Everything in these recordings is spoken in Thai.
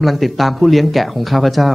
กำลังติดตามผู้เลี้ยงแกะของข้าพเจ้า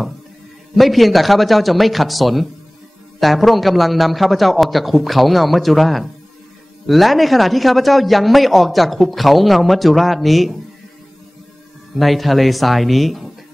ไม่เพียงแต่ข้าพเจ้าจะไม่ขัดสน แต่พระองค์กำลังนำข้าพเจ้าออกจากขุบเขาเงามัจจุราช และในขณะที่ข้าพเจ้ายังไม่ออกจากขุบเขาเงามัจจุราชนี้ ในทะเลทรายนี้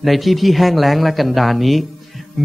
ในที่ที่แห้งแล้งและกันดารนนี้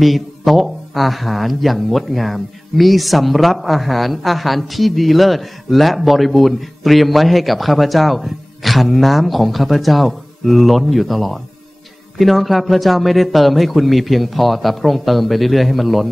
มีโต๊ะอาหารอย่างงดงาม มีสำรับอาหารอาหารที่ดีเลิศและบริบูรณ์เตรียมไว้ให้กับข้าพเจ้า ขันน้ำของข้าพเจ้าล้นอยู่ตลอด พี่น้องครับ พระเจ้าไม่ได้เติมให้คุณมีเพียงพอ แต่พระองค์เติมไปเรื่อยๆให้มันล้น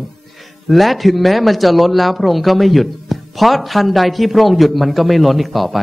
และถึงแม้มันจะล้นแล้วพระองค์ก็ไม่หยุด เพราะทันใดที่พระองค์หยุดมันก็ไม่ล้นอีกต่อไป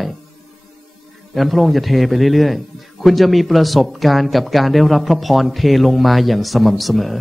งั้นพระองค์จะเทไปเรื่อยๆ คุณจะมีประสบการณ์กับการได้รับพระพรเทลงมาอย่างสม่ำเสมอ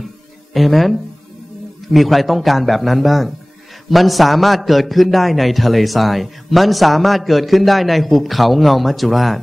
เอเมน มีใครต้องการแบบนั้นบ้าง มันสามารถเกิดขึ้นได้ในทะเลทราย มันสามารถเกิดขึ้นได้ในหุบเขาเงามัจจุราช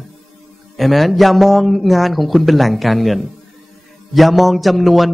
เอเมน อย่ามองงานของคุณเป็นแหล่งการเงิน อย่ามองจำนวน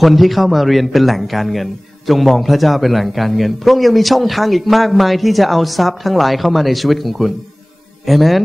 คนที่เข้ามาเรียนเป็นแหล่งการเงิน จงมองพระเจ้าเป็นแหล่งการเงิน พระองค์ยังมีช่องทางอีกมากมายที่จะเอาทรัพย์ทั้งหลายเข้ามาในชีวิตของคุณเอเมน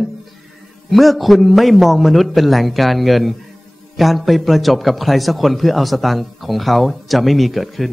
เมื่อคุณไม่มองมนุษย์เป็นแหล่งการเงิน การไปประจบกับใครสักคนเพื่อเอาสตางค์ของเขาจะไม่มีเกิดขึ้น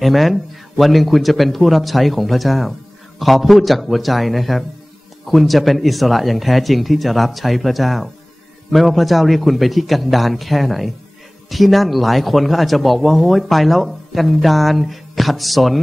เอเมนวันหนึ่งคุณจะเป็นผู้รับใช้ของพระเจ้า ขอพูดจากหัวใจนะครับ คุณจะเป็นอิสระอย่างแท้จริงที่จะรับใช้พระเจ้า ไม่ว่าพระเจ้าเรียกคุณไปที่กันดานแค่ไหน ที่นั่นหลายคนเขาอาจจะบอกว่าโฮ้ยไปแล้วกันดานขัดสน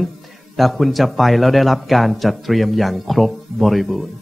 แต่คุณจะไปแล้วได้รับการจัดเตรียมอย่างครบบริบูรณ์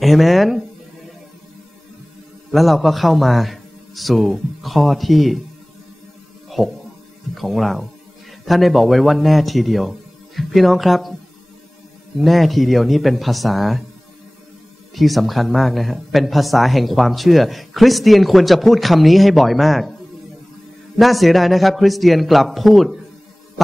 เอเมน แล้วเราก็เข้ามาสู่ข้อที่หกของเรา ท่านได้บอกไว้ว่าแน่ทีเดียว พี่น้องครับ แน่ทีเดียวนี่เป็นภาษาที่สำคัญมากนะฮะ เป็นภาษาแห่งความเชื่อ คริสเตียนควรจะพูดคำนี้ให้บ่อยมาก น่าเสียดายนะครับ คริสเตียนกลับพูด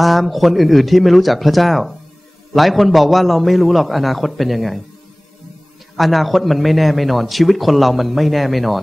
ตามคนอื่น ๆ ที่ไม่รู้จักพระเจ้า หลายคนบอกว่าเราไม่รู้หรอกอนาคตเป็นยังไง อนาคตมันไม่แน่ไม่นอน ชีวิตคนเรามันไม่แน่ไม่นอน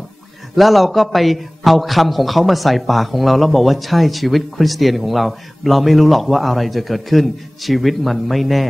แล้วเราก็ไปเอาคำของเขามาใส่ปากของเรา แล้วบอกว่าใช่ชีวิตคริสเตียนของเรา เราไม่รู้หรอกว่าอะไรจะเกิดขึ้น ชีวิตมันไม่แน่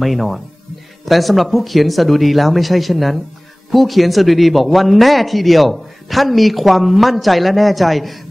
ไม่นอน แต่สำหรับผู้เขียนสดุดีแล้วไม่ใช่เช่นนั้น ผู้เขียนสดุดีบอกว่าแน่ทีเดียว ท่านมีความมั่นใจและแน่ใจ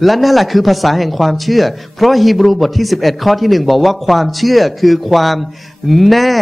และนั่นแหละคือภาษาแห่งความเชื่อ เพราะฮีบรูบทที่ 11 ข้อที่หนึ่งบอกว่าความเชื่อคือความแน่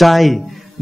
ใจ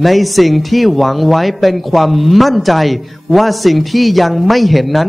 ในสิ่งที่หวังไว้เป็นความมั่นใจ ว่าสิ่งที่ยังไม่เห็นนั้น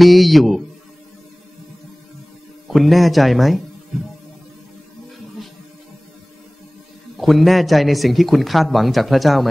มีอยู่ คุณแน่ใจไหม คุณแน่ใจในสิ่งที่คุณคาดหวังจากพระเจ้าไหม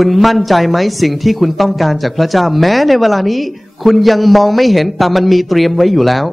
คุณมั่นใจไหมสิ่งที่คุณต้องการจากพระเจ้า แม้ในเวลานี้ คุณยังมองไม่เห็นแต่มันมีเตรียมไว้อยู่แล้ว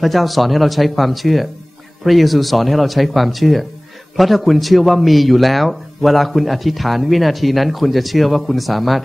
พระเจ้าสอนให้เราใช้ความเชื่อ พระเยซูสอนให้เราใช้ความเชื่อ เพราะถ้าคุณเชื่อว่ามีอยู่แล้ว เวลาคุณอธิษฐานวินาทีนั้น คุณจะเชื่อว่าคุณสามารถ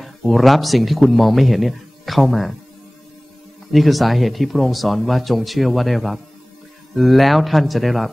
รับสิ่งที่คุณมองไม่เห็นเนี่ยเข้ามา นี่คือสาเหตุที่พระองค์สอนว่าจงเชื่อว่าได้รับ แล้วท่านจะได้รับ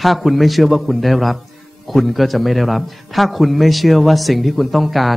ถ้าคุณไม่เชื่อว่าคุณได้รับ คุณก็จะไม่ได้รับ ถ้าคุณไม่เชื่อว่าสิ่งที่คุณต้องการ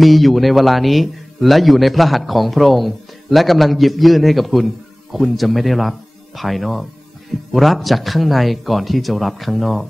มีอยู่ในเวลานี้ และอยู่ในพระหัตถ์ของพระองค์ และกำลังหยิบยื่นให้กับคุณ คุณจะไม่ได้รับภายนอก รับจากข้างในก่อนที่จะรับข้างนอก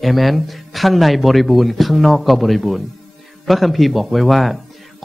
เอเมนข้างในบริบูรณ์ข้างนอกก็บริบูรณ์ พระคัมภีร์บอกไว้ว่า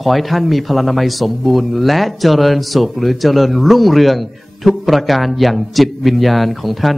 ขอให้ท่านมีพลานามัยสมบูรณ์ และเจริญสุขหรือเจริญรุ่งเรืองทุกประการอย่างจิตวิญญาณของท่าน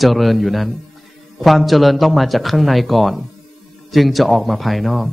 เจริญอยู่นั้น ความเจริญต้องมาจากข้างในก่อน จึงจะออกมาภายนอก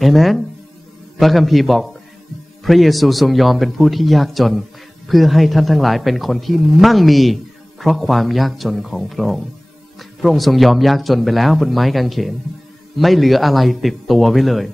เอเมนพระคัมภีร์บอกพระเยซูทรงยอมเป็นผู้ที่ยากจน เพื่อให้ท่านทั้งหลายเป็นคนที่มั่งมี เพราะความยากจนของพระองค์พระองค์ทรงยอมยากจนไปแล้วบนไม้กางเขน ไม่เหลืออะไรติดตัวไว้เลย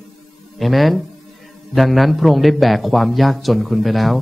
เอเมนดังนั้นพระองค์ได้แบกความยากจนคุณไปแล้ว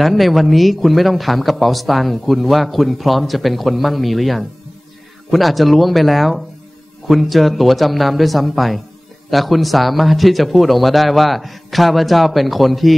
นั้นในวันนี้คุณไม่ต้องถามกระเป๋าสตางค์คุณว่าคุณพร้อมจะเป็นคนมั่งมีหรือยัง คุณอาจจะล้วงไปแล้ว คุณเจอตั๋วจำนำด้วยซ้ำไป แต่คุณสามารถที่จะพูดออกมาได้ว่า ข้าพเจ้าเป็นคนที่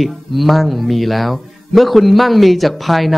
มั่งมีแล้ว เมื่อคุณมั่งมีจากภายใน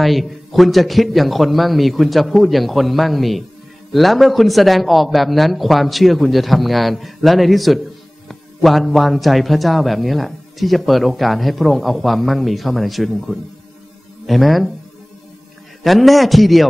คุณจะคิดอย่างคนมั่งมี คุณจะพูดอย่างคนมั่งมี และเมื่อคุณแสดงออกแบบนั้นความเชื่อคุณจะทำงาน และในที่สุดกวานวางใจพระเจ้าแบบนี้แหละ ที่จะเปิดโอกาสให้พระองค์เอาความมั่งมีเข้ามาในชีวิตของคุณเอเมนดังนั้นแน่ทีเดียว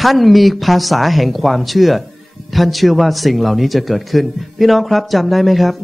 ท่านมีภาษาแห่งความเชื่อ ท่านเชื่อว่าสิ่งเหล่านี้จะเกิดขึ้น พี่น้องครับจำได้ไหมครับ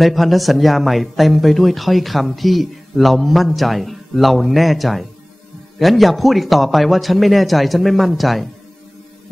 ในพันธสัญญาใหม่เต็มไปด้วยถ้อยคำที่เรามั่นใจ เราแน่ใจงั้นอย่าพูดอีกต่อไปว่าฉันไม่แน่ใจ ฉันไม่มั่นใจ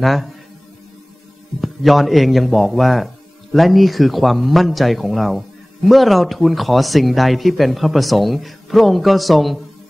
นะ ยอนเองยังบอกว่า และนี่คือความมั่นใจของเรา เมื่อเราทูลขอสิ่งใดที่เป็นพระประสงค์ พระองค์ก็ทรง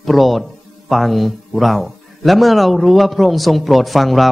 โปรดฟังเรา และเมื่อเรารู้ว่าพระองค์ทรงโปรดฟังเรา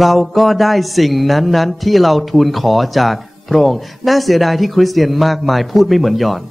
เราก็ได้สิ่งนั้นๆ ที่เราทูลขอจากพระองค์ น่าเสียดายที่คริสเตียนมากมายพูดไม่เหมือนยอน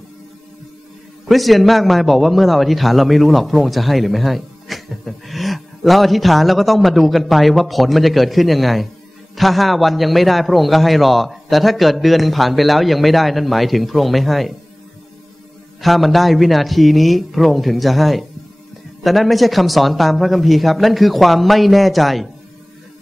คริสเตียนมากมายบอกว่าเมื่อเราอธิษฐานเราไม่รู้หรอกพระองค์จะให้หรือไม่ให้ เราอธิษฐานเราก็ต้องมาดูกันไปว่าผลมันจะเกิดขึ้นยังไง ถ้าห้าวันยังไม่ได้พระองค์ก็ให้รอ แต่ถ้าเกิดเดือนผ่านไปแล้วยังไม่ได้นั่นหมายถึงพระองค์ไม่ให้ ถ้ามันได้วินาทีนี้พระองค์ถึงจะให้ แต่นั่นไม่ใช่คำสอนตามพระคัมภีร์ครับ นั่นคือความไม่แน่ใจ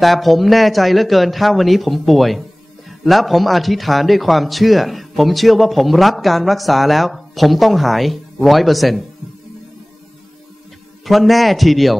แต่ผมแน่ใจเหลือเกินถ้าวันนี้ผมป่วย แล้วผมอธิษฐานด้วยความเชื่อ ผมเชื่อว่าผมรับการรักษาแล้ว ผมต้องหายร้อยเปอร์เซ็นต์เพราะแน่ทีเดียว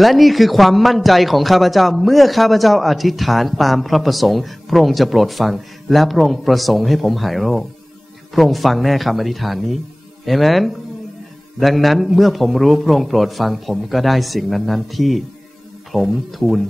และนี่คือความมั่นใจของข้าพเจ้าเมื่อข้าพเจ้าอธิษฐานตามพระประสงค์ พระองค์จะโปรดฟัง และพระองค์ประสงค์ให้ผมหายโรค พระองค์ฟังแน่คำอธิษฐานนี้เอเมน ดังนั้นเมื่อผมรู้พระองค์โปรดฟังผมก็ได้สิ่งนั้นๆ ที่ผมทูล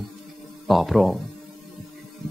ต่อพระองค์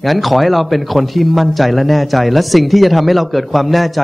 งั้นขอให้เราเป็นคนที่มั่นใจและแน่ใจ และสิ่งที่จะทำให้เราเกิดความแน่ใจ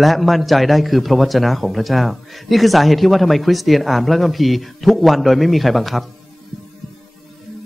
และมั่นใจได้คือพระวจนะของพระเจ้า นี่คือสาเหตุที่ว่าทำไมคริสเตียนอ่านพระคัมภีร์ทุกวันโดยไม่มีใครบังคับ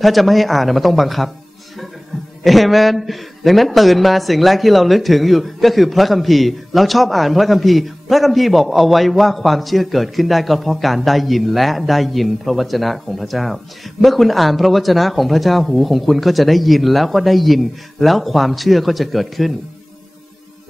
ถ้าจะไม่ให้อ่านมันต้องบังคับ เอเมนดังนั้นตื่นมาสิ่งแรกที่เราลึกถึงอยู่ก็คือพระคัมภีร์ เราชอบอ่านพระคัมภีร์ พระคัมภีร์บอกเอาไว้ว่าความเชื่อเกิดขึ้นได้ก็เพราะการได้ยินและได้ยินพระวจนะของพระเจ้า เมื่อคุณอ่านพระวจนะของพระเจ้าหูของคุณก็จะได้ยินแล้วก็ได้ยิน แล้วความเชื่อก็จะเกิดขึ้น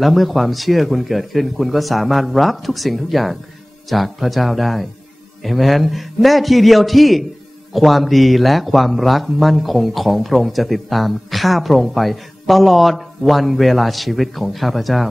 แล้วเมื่อความเชื่อคุณเกิดขึ้น คุณก็สามารถรับทุกสิ่งทุกอย่างจากพระเจ้าได้เอเมนแน่ทีเดียวที่ ความดีและความรักมั่นคงของพระองค์จะติดตามข้าพระองค์ไป ตลอดวันเวลาชีวิตของข้าพเจ้า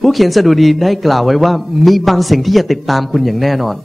ผู้เขียนสดุดีได้กล่าวไว้ว่า มีบางสิ่งที่จะติดตามคุณอย่างแน่นอน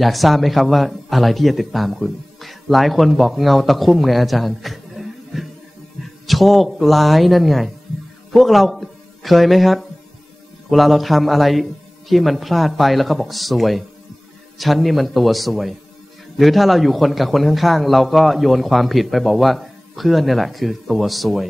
อยากทราบไหมครับว่าอะไรที่จะติดตามคุณ หลายคนบอกเงาตะคุ่มไงอาจารย์ โชคร้ายนั่นไง พวกเราเคยไหมครับเวลาเราทำอะไรที่มันพลาดไปแล้วก็บอกซวย ฉันนี่มันตัวซวย หรือถ้าเราอยู่คนกับคนข้างๆ เราก็โยนความผิดไปบอกว่า เพื่อนนี่แหละคือตัวซวย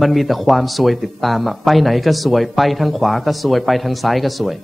มันมีแต่ความซวยติดตามอะไปไหนก็ซวยไปทางขวาก็ซวยไปทางซ้ายก็ซวย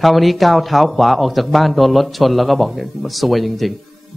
ถ้าวันนี้ก้าวเท้าขวาออกจากบ้านโดนรถชนแล้วก็บอกเนี่ยมันซวยจริง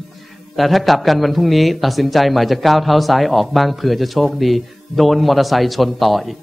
ๆ แต่ถ้ากลับกันวันพรุ่งนี้ตัดสินใจหมายจะก้าวเท้าซ้ายออกบ้างเผื่อจะโชคดี โดนมอเตอร์ไซค์ชนต่ออีก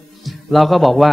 เราก็บอกว่า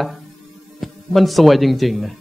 มันซวยจริงๆนะ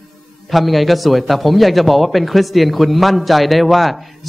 ทำยังไงก็สวย แต่ผมอยากจะบอกว่าเป็นคริสเตียนคุณมั่นใจได้ว่า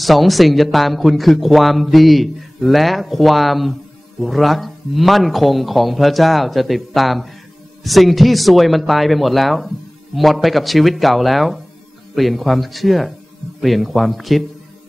สองสิ่งจะตามคุณคือความดี และความรักมั่นคงของพระเจ้าจะติดตาม สิ่งที่ซวยมันตายไปหมดแล้ว หมดไปกับชีวิตเก่าแล้ว เปลี่ยนความเชื่อ เปลี่ยนความคิด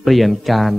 เปลี่ยนการ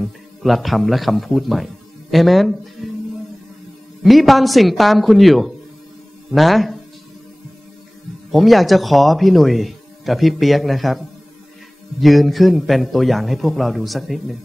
กระทำและคำพูดใหม่เอเมนมีบางสิ่งตามคุณอยู่ นะ ผมอยากจะขอพี่หนุ่ย กับพี่เปียกนะครับ ยืนขึ้นเป็นตัวอย่างให้พวกเราดูสักนิดหนึ่ง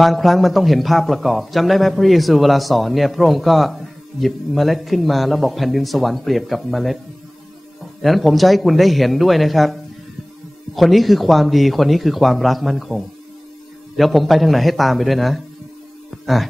บางครั้งมันต้องเห็นภาพประกอบจำได้ไหมพระเยซูเวลาสอนเนี่ยพระองค์ก็หยิบเมล็ดขึ้นมาแล้วบอกแผ่นดินสวรรค์เปรียบกับเมล็ดดังนั้นผมจะให้คุณได้เห็นด้วยนะครับ คนนี้คือความดีคนนี้คือความรักมั่นคง เดี๋ยวผมไปทางไหนให้ตามไปด้วยนะ อะ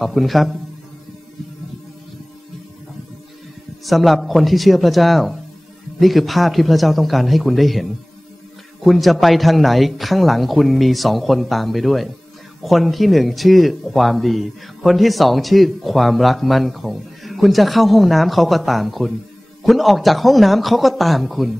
ขอบคุณครับสำหรับคนที่เชื่อพระเจ้า นี่คือภาพที่พระเจ้าต้องการให้คุณได้เห็น คุณจะไปทางไหนข้างหลังคุณมีสองคนตามไปด้วย คนที่หนึ่งชื่อความดี คนที่สองชื่อความรักมั่นคง คุณจะเข้าห้องน้ำเขาก็ตามคุณ คุณออกจากห้องน้ำเขาก็ตามคุณ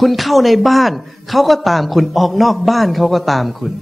คุณเข้าในบ้านเขาก็ตามคุณออกนอกบ้านเขาก็ตามคุณ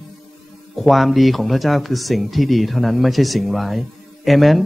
ความดีของพระเจ้าคือสิ่งที่ดีเท่านั้นไม่ใช่สิ่งร้าย เอเมน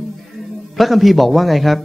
พระคัมภีร์บอกว่าไงครับ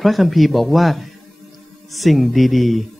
พระคัมภีร์บอกว่าสิ่งดี ๆ